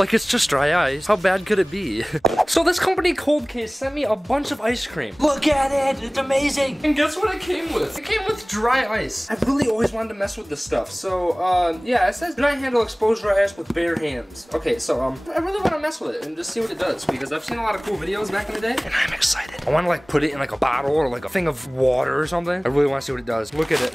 Like it's just dry ice. How bad could it be? so this company Cold Case sent me a bunch of ice cream. Look at it, it's amazing. And guess what it came with? It came with dry ice. I've really always wanted to mess with this stuff. So uh, yeah, it says do not handle exposed dry ice with bare hands. Okay, so um, I really want to mess with it and just see what it does because I've seen a lot of cool videos back in the day and I'm excited. I want to like put it in like a bottle or like a thing of water or something. I really want to see what it does. Look at it.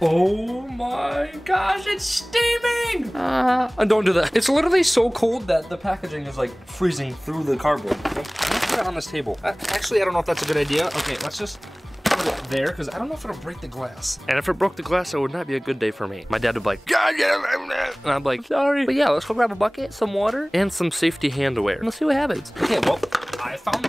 Oh my gosh, it's steaming! Uh, don't do that. It's literally so cold that the packaging is like freezing through the cardboard. Let's put it on this table. Uh, actually, I don't know if that's a good idea. Okay, let's just put it there because I don't know if it'll break the glass. And if it broke the glass, it would not be a good day for me. My dad would be like, God, and I'm like, sorry. But yeah, let's go grab a bucket, some water, and some safety handwear. Let's see what happens. Okay, well, I found the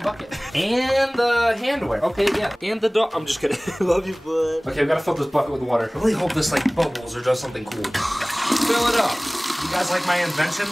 bucket. And the handwear. Okay, yeah. And the dog. I'm just kidding. Love you, bud. Okay, we gotta fill this bucket with water. I really hope this like bubbles or does something cool. Fill it up. You guys like my invention?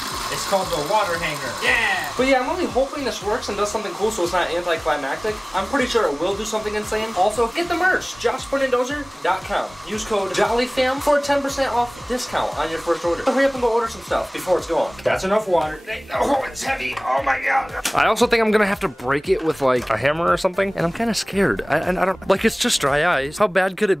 It's called the water hanger. Yeah! But yeah, I'm only hoping this works and does something cool so it's not anticlimactic. I'm pretty sure it will do something insane. Also, get the merch, joshpuddinanddozer.com. Use code JOLLYFAM for a 10% off discount on your first order. So hurry up and go order some stuff before it's gone. That's enough water. Oh, it's heavy. Oh my god. I also think I'm gonna have to break it with like a hammer or something, and I'm kind of scared. I, I don't, like it's just dry ice. How bad could it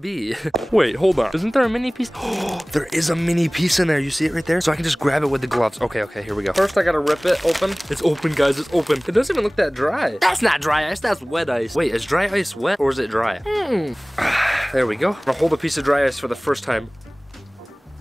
be? Wait, hold on. Isn't there a mini piece? Oh, there is a mini piece in there. You see it right there? So I can just grab it with the gloves. Okay, okay, here we go. First, I gotta rip it open. It's open, guys. It's open. It doesn't even look that dry. That's not dry ice. That's wet ice. Wait, is dry ice wet or is it dry? Hmm. there we go. I'm gonna hold a piece of dry ice for the first time.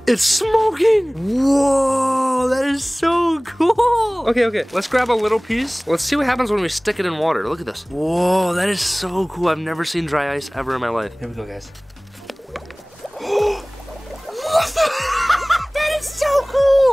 It's smoking! Whoa, that is so cool! Okay, okay, let's grab a little piece. Let's see what happens when we stick it in water. Look at this. Whoa, that is so cool. I've never seen dry ice ever in my life. Here we go, guys.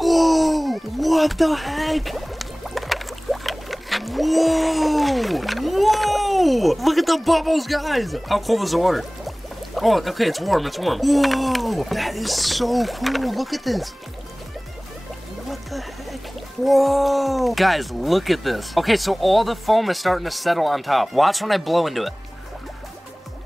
Whoa, what the heck? Whoa! Whoa! Look at the bubbles, guys! How cold is the water? Oh, okay, it's warm, it's warm. Whoa! That is so cool. Look at this. What the heck? Whoa! Guys, look at this. Okay, so all the foam is starting to settle on top. Watch when I blow into it.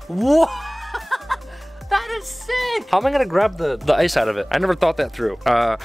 Whoa! that is sick! How am I gonna grab the, the ice out of it? I never thought that through. Uh,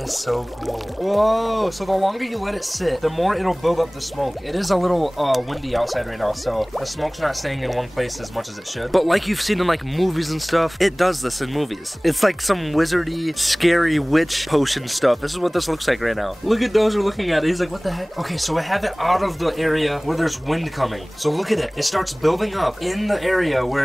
that is so cool. Whoa, so the longer you let it sit, the more it'll build up the smoke. It is a little uh, windy outside right now, so the smoke's not staying in one place as much as it should. But like you've seen in like movies and stuff, it does this in movies. It's like some wizardy, scary witch potion stuff. This is what this looks like right now. Look at Dozer looking at it. He's like, what the heck? Okay, so I have it out of the area where there's wind coming. So look at it. It starts building up in the area where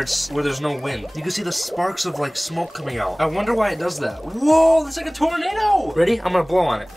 it's where there's no wind. You can see the sparks of like smoke coming out. I wonder why it does that. Whoa, it's like a tornado. Ready? I'm gonna blow on it.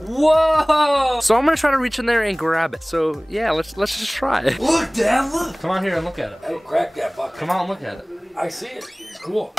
Whoa! So I'm gonna try to reach in there and grab it. So yeah, let's let's just try. it. Look, Dad, look. Come on here and look at it. Hey, crack that bucket. Come on, look at it. I see it. It's cool.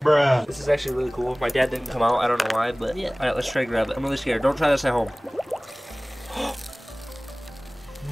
Bruh. This is actually really cool. My dad didn't come out. I don't know why, but yeah. All right, let's try to grab it. I'm really scared. Don't try this at home.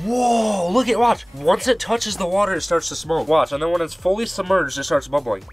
Whoa, look at, watch. Once it touches the water, it starts to smoke. Watch, and then when it's fully submerged, it starts bubbling.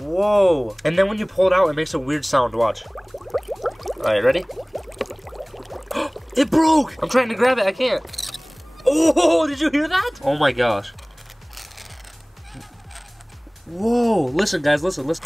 Whoa. And then when you pull it out, it makes a weird sound. Watch. All right, ready? it broke! I'm trying to grab it, I can't. Oh, did you hear that? Oh my gosh. Whoa, listen guys, listen, listen.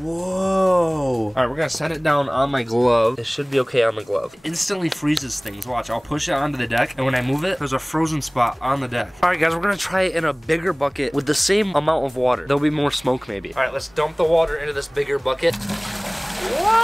Whoa. All right, we're gonna set it down on my glove. It should be okay on the glove. It instantly freezes things. Watch, I'll push it onto the deck, and when I move it, there's a frozen spot on the deck. All right, guys, we're gonna try it in a bigger bucket with the same amount of water. There'll be more smoke, maybe. All right, let's dump the water into this bigger bucket. What?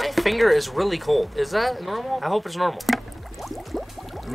My finger is really cold. Is that normal? I hope it's normal.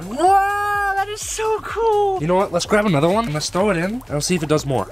Whoa, that is so cool. You know what? Let's grab another one and let's throw it in and let's see if it does more.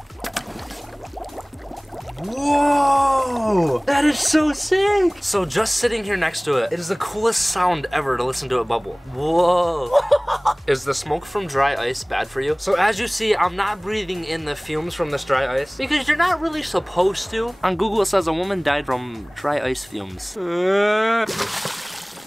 That is so sick! So just sitting here next to it, it is the coolest sound ever to listen to it bubble. Whoa! is the smoke from dry ice bad for you? So as you see, I'm not breathing in the fumes from this dry ice because you're not really supposed to. On Google it says a woman died from dry ice fumes.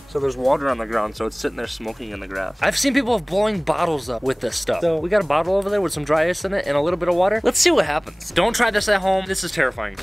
So there's water on the ground, so it's sitting there smoking in the grass. I've seen people blowing bottles up with this stuff. So we got a bottle over there with some dry ice in it and a little bit of water. Let's see what happens. Don't try this at home. This is terrifying.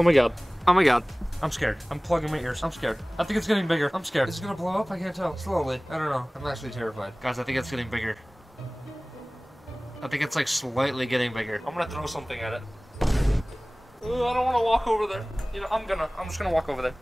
Oh my God. Oh my God. I'm scared. I'm plugging my ears. I'm scared. I think it's getting bigger. I'm scared. Is it gonna blow up? I can't tell. Slowly. I don't know. I'm actually terrified. Guys, I think it's getting bigger. I think it's like slightly getting bigger. I'm gonna throw something at it. Ooh, I don't want to walk over there. You know, I'm gonna. I'm just gonna walk over there.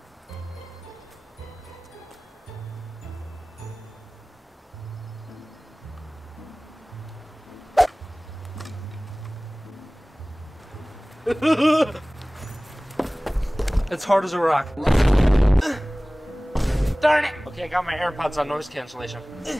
it's hard as a rock. Darn it! Okay, I got my AirPods on noise cancellation.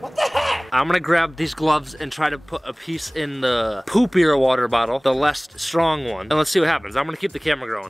What the heck? I'm gonna grab these gloves and try to put a piece in the poopier water bottle, the less strong one. And let's see what happens. I'm gonna keep the camera growing.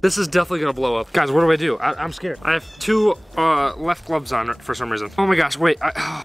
This is definitely gonna blow up. Guys, what do I do? I, am scared. I have two uh, left gloves on for some reason. Oh my gosh, wait. I,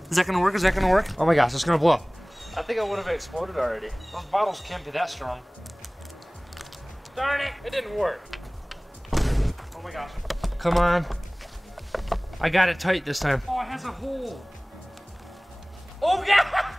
Is that gonna work? Is that gonna work? Oh my gosh, it's gonna blow. I think I would have exploded already. Those bottles can't be that strong. Darn it, it didn't work. Oh my gosh. Come on. I got it tight this time. Oh, it has a hole. Oh yeah!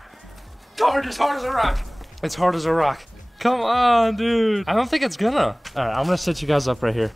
Hard as hard as a rock. It's hard as a rock. Come on, dude. I don't think it's gonna. All right, I'm gonna set you guys up right here.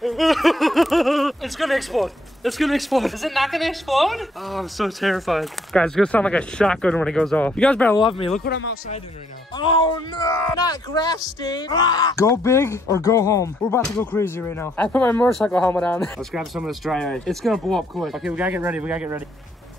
it's gonna explode. It's gonna explode. Is it not gonna explode? Oh, I'm so terrified. Guys, it's gonna sound like a shotgun when it goes off. You guys better love me. Look what I'm outside in right now. Oh no! Not grass stain. Ah! Go big or go home. We're about to go crazy right now. I put my motorcycle helmet on. Let's grab some of this dry ice. It's gonna blow up quick. Okay, we gotta get ready. We gotta get ready.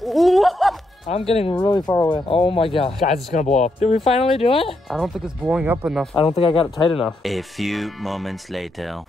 Ooh. I'm getting really far away. Oh my god. Guys, it's gonna blow up. Did we finally do it? I don't think it's blowing up enough. I don't think I got it tight enough. A few moments later.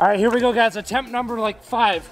All right, here we go, guys. Attempt number like five.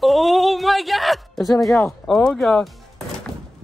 Oh my God. It's gonna go. Oh God.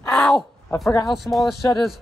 Ow. I forgot how small this shed is.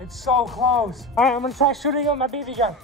It's so close. All right, I'm gonna try shooting on my BB gun.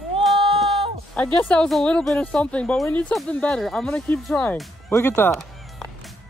Whoa! I guess that was a little bit of something, but we need something better. I'm gonna keep trying. Look at that.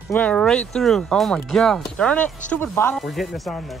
Went right through. Oh my gosh. Darn it. Stupid bottle. We're getting this on there.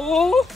Oh!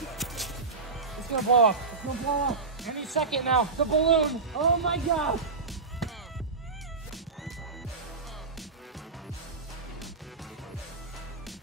It's gonna blow up. It's gonna blow up. Any second now. The balloon. Oh my god.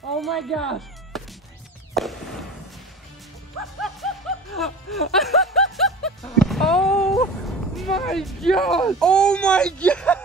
Oh my gosh. oh my god. Oh my god.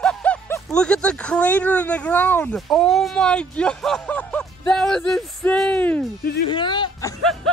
Look at the crater in the ground. Oh my god. That was insane. Did you hear it?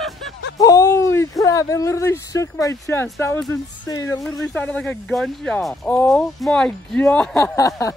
Holy crap, it literally shook my chest. That was insane. It literally sounded like a gunshot. Oh my god.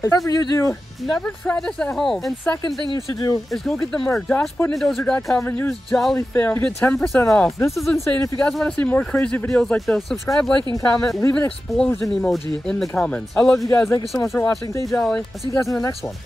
Whatever you do, never try this at home. And second thing you should do is go get the merch. JoshPuddinAndDozer.com and use JollyFam to get 10% off. This is insane. If you guys want to see more crazy videos like this, subscribe, like, and comment. Leave an explosion emoji in the comments. I love you guys. Thank you so much for watching. Stay jolly. I'll see you guys in the next one.